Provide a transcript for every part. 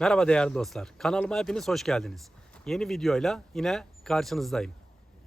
Merhaba değerli dostlar. Kanalıma hepiniz hoş geldiniz. Yeni videoyla yine karşınızdayım.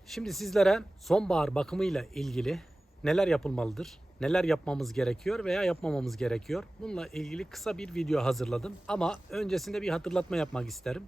Şimdi sizlere sonbahar bakımıyla ilgili neler yapılmalıdır, neler yapmamız gerekiyor veya yapmamamız gerekiyor. Bununla ilgili kısa bir video hazırladım. Ama öncesinde bir hatırlatma yapmak isterim.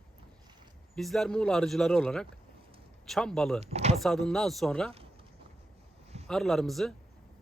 Bizler Muğla arıcıları olarak çam balı hasadından sonra arılarımızı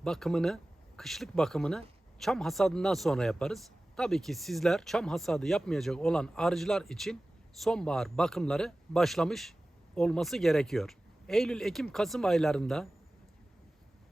bakımını, kışlık bakımını çam hasadından sonra yaparız. Tabii ki sizler çam hasadı yapmayacak olan arıcılar için sonbahar bakımları başlamış olması gerekiyor. Eylül, Ekim, Kasım aylarında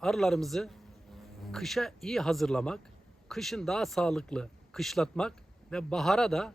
arılarımızı kışa iyi hazırlamak, kışın daha sağlıklı kışlatmak ve bahara da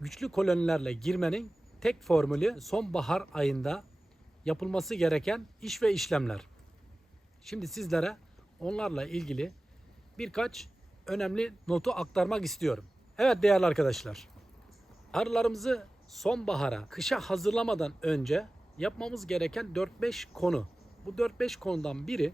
güçlü kolonilerle girmenin tek formülü sonbahar ayında yapılması gereken iş ve işlemler. Şimdi sizlere onlarla ilgili birkaç önemli notu aktarmak istiyorum. Evet değerli arkadaşlar. Arılarımızı sonbahara, kışa hazırlamadan önce yapmamız gereken 4-5 konu. Bu 4-5 konudan biri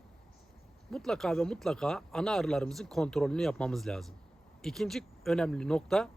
mutlaka ve mutlaka ana arılarımızın kontrolünü yapmamız lazım. İkinci önemli nokta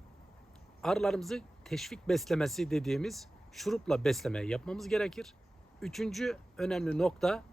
arılarımızı teşvik beslemesi dediğimiz şurupla beslemeye yapmamız gerekir. Üçüncü önemli nokta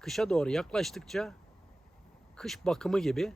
kışa doğru yaklaştıkça kış bakımı gibi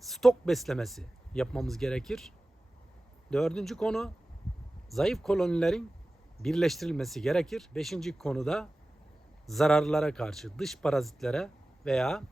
stok beslemesi yapmamız gerekir. Dördüncü konu zayıf kolonilerin birleştirilmesi gerekir. Beşinci konuda zararlara karşı, dış parazitlere veya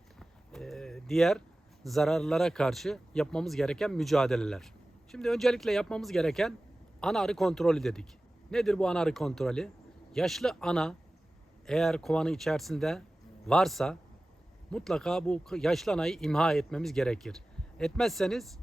e, diğer zararlara karşı yapmamız gereken mücadeleler. Şimdi öncelikle yapmamız gereken ana arı kontrolü dedik. Nedir bu ana arı kontrolü? Yaşlı ana eğer kovanın içerisinde varsa mutlaka bu yaşlı anayı imha etmemiz gerekir. Etmezseniz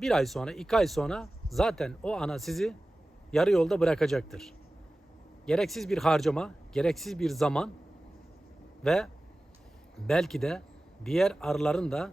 bir ay sonra, iki ay sonra zaten o ana sizi yarı yolda bırakacaktır. Gereksiz bir harcama, gereksiz bir zaman ve belki de diğer arıların da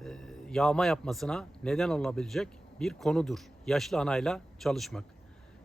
e, yağma yapmasına neden olabilecek bir konudur. Yaşlı anayla çalışmak.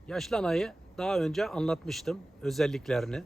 Yaşlı anayı daha önce anlatmıştım özelliklerini.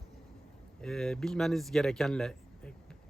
E, bilmeniz gerekenle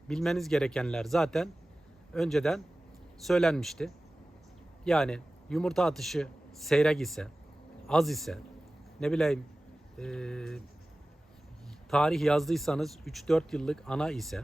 bilmeniz gerekenler zaten önceden söylenmişti. Yani yumurta atışı seyrek ise, az ise, ne bileyim e, tarih yazdıysanız 3-4 yıllık ana ise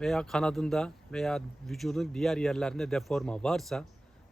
veya kanadında veya vücudun diğer yerlerinde deforma varsa,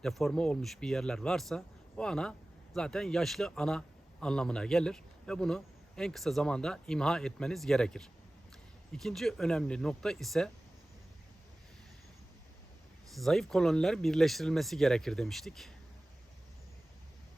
deforme olmuş bir yerler varsa o ana zaten yaşlı ana anlamına gelir ve bunu en kısa zamanda imha etmeniz gerekir. İkinci önemli nokta ise zayıf koloniler birleştirilmesi gerekir demiştik.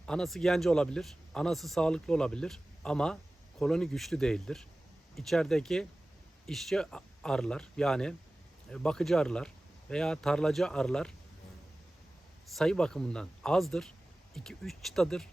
Anası genç olabilir, anası sağlıklı olabilir ama koloni güçlü değildir. İçerideki işçi arılar yani bakıcı arılar veya tarlacı arılar sayı bakımından azdır. 2-3 çıtadır.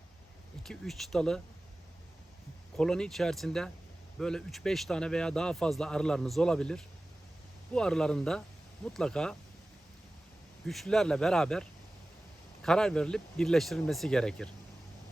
2-3 çıtalı koloni içerisinde böyle 3-5 tane veya daha fazla arılarınız olabilir. Bu arıların da mutlaka güçlülerle beraber karar verilip birleştirilmesi gerekir.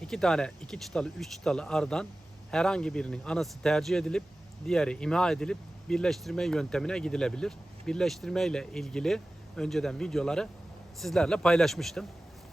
İki tane, iki çıtalı, üç çıtalı arıdan herhangi birinin anası tercih edilip diğeri imha edilip birleştirme yöntemine gidilebilir. Birleştirme ile ilgili önceden videoları sizlerle paylaşmıştım.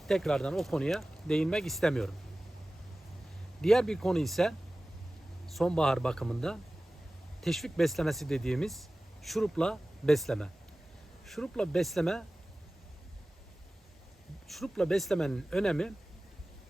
Tekrardan o konuya değinmek istemiyorum. Diğer bir konu ise sonbahar bakımında teşvik beslemesi dediğimiz şurupla besleme. Şurupla besleme şurupla beslemenin önemi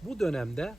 bu dönemde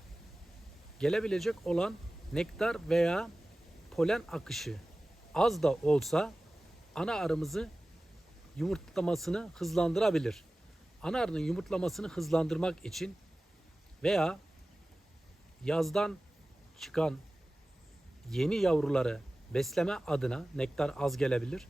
gelebilecek olan nektar veya polen akışı az da olsa ana arımızı yumurtlamasını hızlandırabilir. Ana arının yumurtlamasını hızlandırmak için veya yazdan çıkan yeni yavruları besleme adına nektar az gelebilir.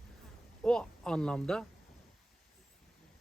O anlamda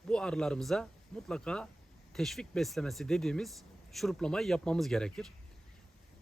bu arılarımıza mutlaka teşvik beslemesi dediğimiz şuruplamayı yapmamız gerekir.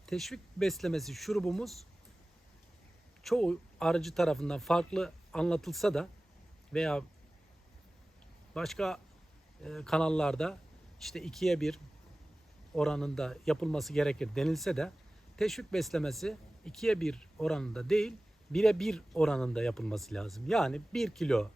Teşvik beslemesi şurubumuz çoğu arıcı tarafından farklı anlatılsa da veya başka e, kanallarda işte ikiye bir oranında yapılması gerekir denilse de teşvik beslemesi ikiye bir oranında değil bire bir oranında yapılması lazım. Yani bir kilo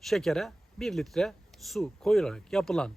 şekere bir litre su koyularak yapılan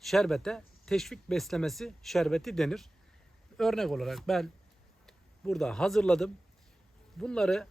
şerbete teşvik beslemesi şerbeti denir. Örnek olarak ben burada hazırladım. Bunları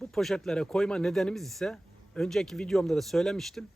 bu poşetlere koyma nedenimiz ise önceki videomda da söylemiştim.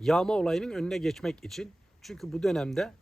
Yağma olayının önüne geçmek için. Çünkü bu dönemde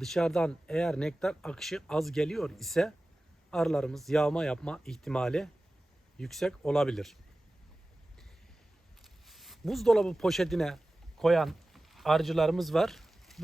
dışarıdan eğer nektar akışı az geliyor ise arılarımız yağma yapma ihtimali yüksek olabilir. Buzdolabı poşetine koyan arıcılarımız var.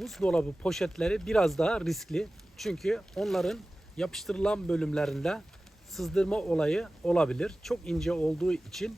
Buzdolabı poşetleri biraz daha riskli. Çünkü onların yapıştırılan bölümlerinde sızdırma olayı olabilir. Çok ince olduğu için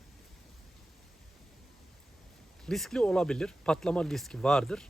riskli olabilir. Patlama riski vardır.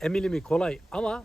Emilimi kolay ama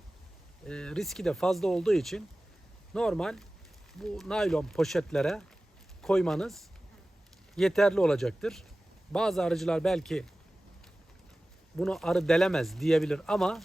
e, riski de fazla olduğu için normal bu naylon poşetlere koymanız yeterli olacaktır. Bazı arıcılar belki bunu arı delemez diyebilir ama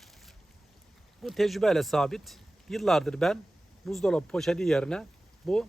bu tecrübeyle sabit. Yıllardır ben buzdolabı poşeti yerine bu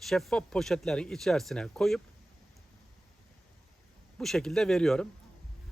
şeffaf poşetlerin içerisine koyup bu şekilde veriyorum.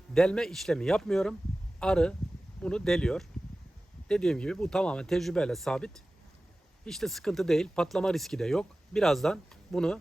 Delme işlemi yapmıyorum. Arı bunu deliyor. Dediğim gibi bu tamamen tecrübeyle sabit. Hiç de sıkıntı değil. Patlama riski de yok. Birazdan bunu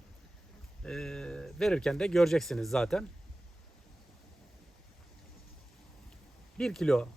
e, verirken de göreceksiniz zaten. 1 kilo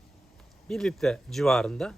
1 litre civarında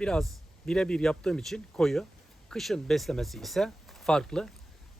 biraz birebir yaptığım için koyu. Kışın beslemesi ise farklı.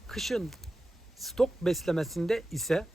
Kışın stok beslemesinde ise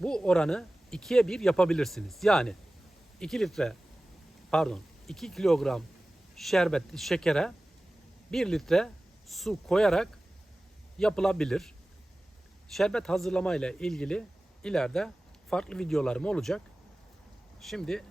bu oranı 2'ye 1 yapabilirsiniz. Yani 2 litre pardon 2 kilogram şerbet şekere 1 litre su koyarak yapılabilir. Şerbet hazırlama ile ilgili ileride farklı videolarım olacak. Şimdi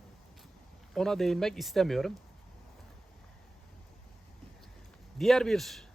ona değinmek istemiyorum. Diğer bir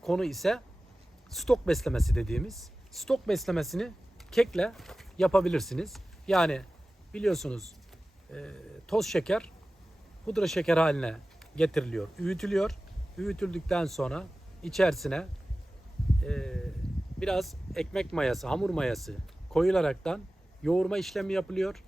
konu ise stok beslemesi dediğimiz. Stok beslemesini kekle yapabilirsiniz. Yani biliyorsunuz e, toz şeker pudra şeker haline getiriliyor, öğütülüyor. Öğütüldükten sonra içerisine e, biraz ekmek mayası, hamur mayası koyularaktan yoğurma işlemi yapılıyor.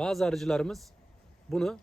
Bazı arıcılarımız bunu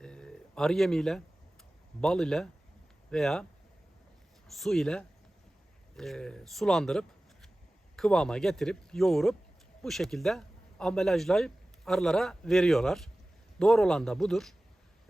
e, arı yemiyle, bal ile veya su ile e, sulandırıp kıvama getirip yoğurup bu şekilde ambalajlayıp arılara veriyorlar. Doğru olan da budur.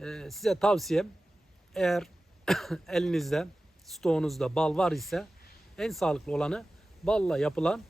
E, size tavsiyem eğer elinizde stoğunuzda bal var ise en sağlıklı olanı balla yapılan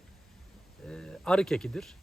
e, arı kekidir.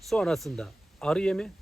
Sonrasında arı yemi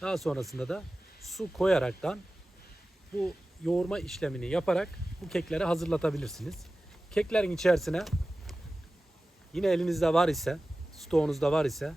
daha sonrasında da su koyaraktan bu yoğurma işlemini yaparak bu kekleri hazırlatabilirsiniz. Keklerin içerisine yine elinizde var ise, stoğunuzda var ise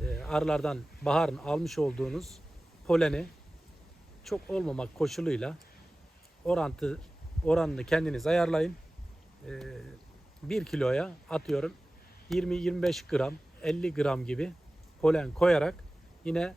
e, arılardan baharın almış olduğunuz poleni çok olmamak koşuluyla orantı oranını kendiniz ayarlayın. E, 1 kiloya atıyorum 20-25 gram 50 gram gibi polen koyarak yine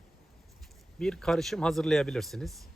bir karışım hazırlayabilirsiniz.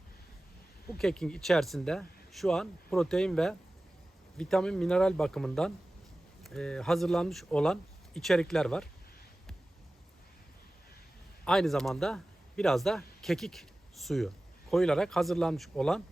Bu kekin içerisinde şu an protein ve vitamin mineral bakımından e, hazırlanmış olan içerikler var. Aynı zamanda biraz da kekik suyu koyularak hazırlanmış olan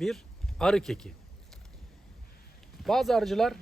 bir arı keki. Bazı arıcılar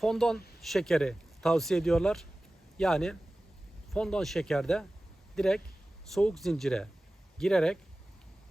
fondon şekeri tavsiye ediyorlar. Yani fondon şekerde direkt soğuk zincire girerek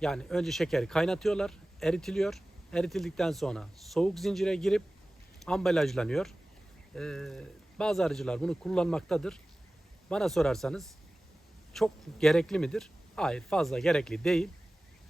yani önce şekeri kaynatıyorlar, eritiliyor. Eritildikten sonra soğuk zincire girip ambalajlanıyor. Ee, bazı arıcılar bunu kullanmaktadır. Bana sorarsanız çok gerekli midir? Hayır fazla gerekli değil.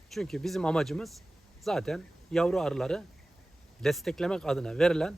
Çünkü bizim amacımız zaten yavru arıları desteklemek adına verilen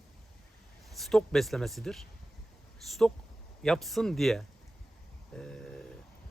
stok beslemesidir. Stok yapsın diye e,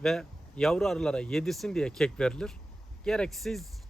ve yavru arılara yedirsin diye kek verilir. Gereksiz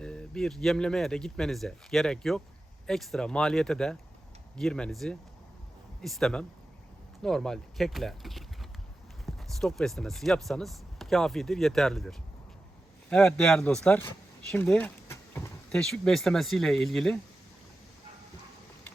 e, bir yemlemeye de gitmenize gerek yok. Ekstra maliyete de girmenizi istemem. Normal kekle stok beslemesi yapsanız kafidir, yeterlidir. Evet değerli dostlar. Şimdi teşvik beslemesiyle ilgili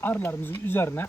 arılarımızın üzerine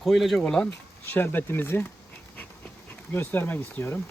koyulacak olan şerbetimizi göstermek istiyorum.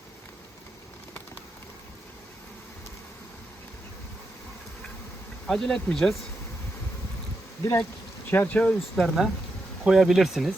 Acele etmeyeceğiz. Direkt çerçeve üstlerine koyabilirsiniz.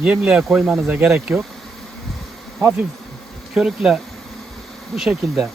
Yemliğe koymanıza gerek yok. Hafif körükle bu şekilde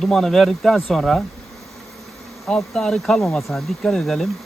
dumanı verdikten sonra altta arı kalmamasına dikkat edelim.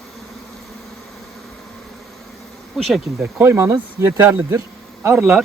Bu şekilde koymanız yeterlidir. Arılar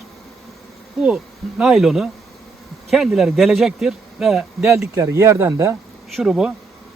bu naylonu kendileri delecektir ve deldikleri yerden de şurubu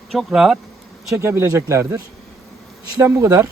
çok rahat çekebileceklerdir. İşlem bu kadar.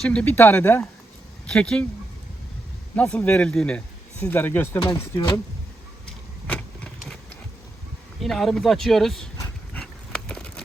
Şimdi bir tane de kekin nasıl verildiğini sizlere göstermek istiyorum. Yine arımızı açıyoruz.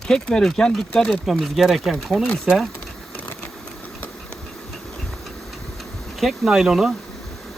Kek verirken dikkat etmemiz gereken konu ise kek naylonu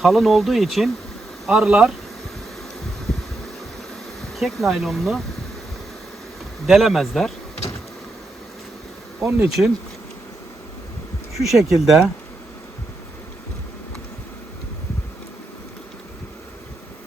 kalın olduğu için arılar kek naylonunu delemezler. Onun için şu şekilde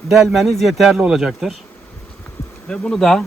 delmeniz yeterli olacaktır. Ve bunu da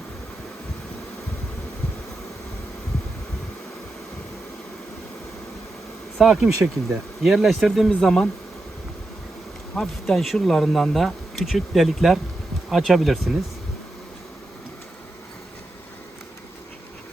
sakin şekilde yerleştirdiğimiz zaman hafiften şuralarından da küçük delikler açabilirsiniz.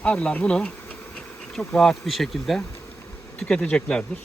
Arılar bunu çok rahat bir şekilde tüketeceklerdir.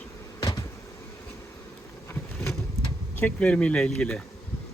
Kek verimiyle ilgili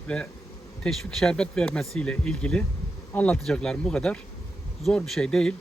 ve teşvik şerbet vermesiyle ilgili anlatacaklarım bu kadar. Zor bir şey değil.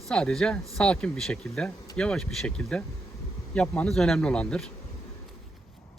Sadece sakin bir şekilde, yavaş bir şekilde yapmanız önemli olandır.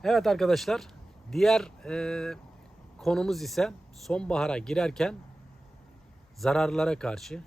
Evet arkadaşlar, diğer e, konumuz ise sonbahara girerken zararlara karşı,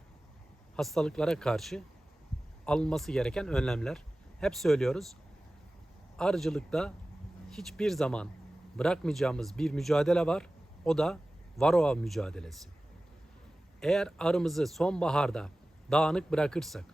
hastalıklara karşı alınması gereken önlemler. Hep söylüyoruz. Arıcılıkta hiçbir zaman bırakmayacağımız bir mücadele var. O da varroa mücadelesi. Eğer arımızı sonbaharda dağınık bırakırsak,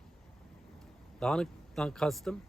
dağınıktan kastım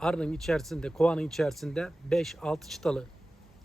arının içerisinde, kovanın içerisinde 5-6 çıtalı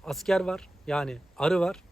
asker var. Yani arı var.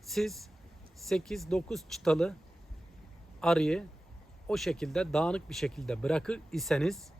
Siz 8-9 çıtalı arıyı o şekilde dağınık bir şekilde bırakır iseniz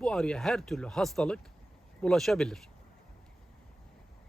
bu arıya her türlü hastalık bulaşabilir.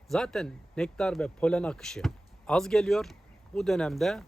Zaten nektar ve polen akışı az geliyor. Bu dönemde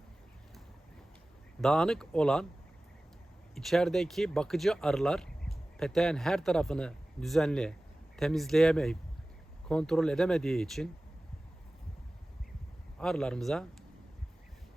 dağınık olan içerideki bakıcı arılar peteğin her tarafını düzenli temizleyemeyip kontrol edemediği için arılarımıza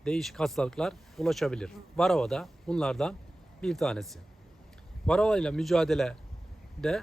değişik hastalıklar bulaşabilir. Varroa da bunlardan bir tanesi. Varroa ile mücadele de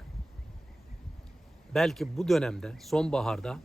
belki bu dönemde sonbaharda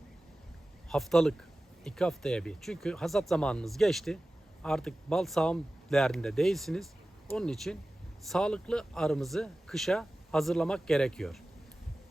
haftalık iki haftaya bir. Çünkü hasat zamanınız geçti. Artık bal sağım derdinde değilsiniz. Onun için sağlıklı arımızı kışa hazırlamak gerekiyor.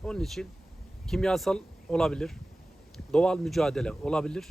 Onun için kimyasal olabilir, doğal mücadele olabilir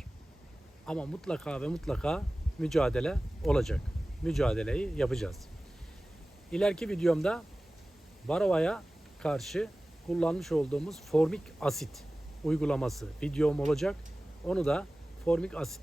ama mutlaka ve mutlaka mücadele olacak. Mücadeleyi yapacağız. İleriki videomda Varova'ya karşı kullanmış olduğumuz formik asit uygulaması videom olacak. Onu da formik asit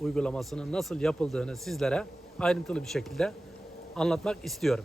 uygulamasının nasıl yapıldığını sizlere ayrıntılı bir şekilde anlatmak istiyorum.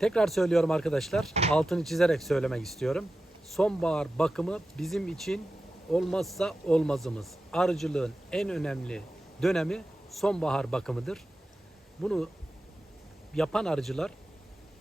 Tekrar söylüyorum arkadaşlar. Altını çizerek söylemek istiyorum. Sonbahar bakımı bizim için olmazsa olmazımız. Arıcılığın en önemli dönemi sonbahar bakımıdır. Bunu yapan arıcılar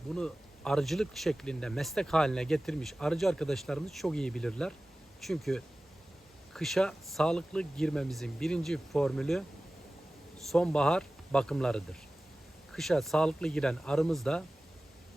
bunu arıcılık şeklinde meslek haline getirmiş arıcı arkadaşlarımız çok iyi bilirler. Çünkü kışa sağlıklı girmemizin birinci formülü sonbahar bakımlarıdır. Kışa sağlıklı giren arımız da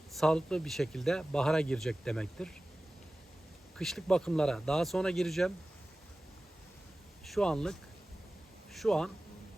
sağlıklı bir şekilde bahara girecek demektir. Kışlık bakımlara daha sonra gireceğim. Şu anlık şu an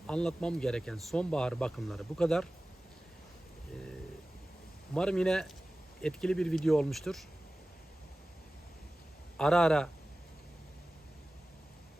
anlatmam gereken sonbahar bakımları bu kadar. Ee, Umarım yine etkili bir video olmuştur. Ara ara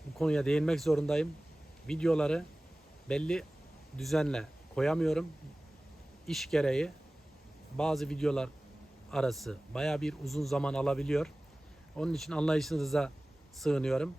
bu konuya değinmek zorundayım. Videoları belli düzenle koyamıyorum. İş gereği bazı videolar arası baya bir uzun zaman alabiliyor. Onun için anlayışınıza sığınıyorum.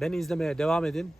Beni izlemeye devam edin.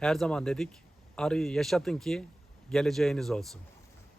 Her zaman dedik arıyı yaşatın ki geleceğiniz olsun.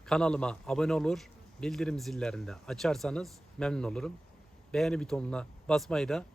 Kanalıma abone olur, bildirim zillerinde açarsanız memnun olurum. Beğeni butonuna basmayı da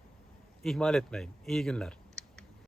ihmal etmeyin. İyi günler.